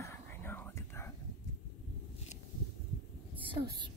I know, look at that. So smooth.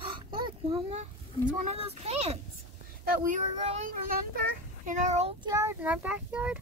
Look, Mama. It's hmm? one of those plants that we were growing, remember? In our old yard, in our backyard.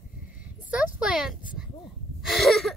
It's those plants. Cool.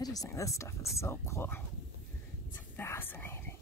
I just think this stuff is so cool. It's fascinating.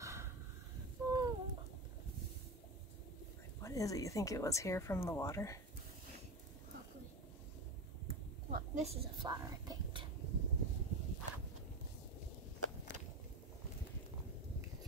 Like, what is it? You think it was here from the water? This is a flower I picked.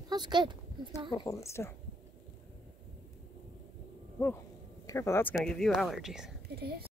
Smells good. It's not. Oh, hold it still. Oh, careful, that's going to give you allergies. It is.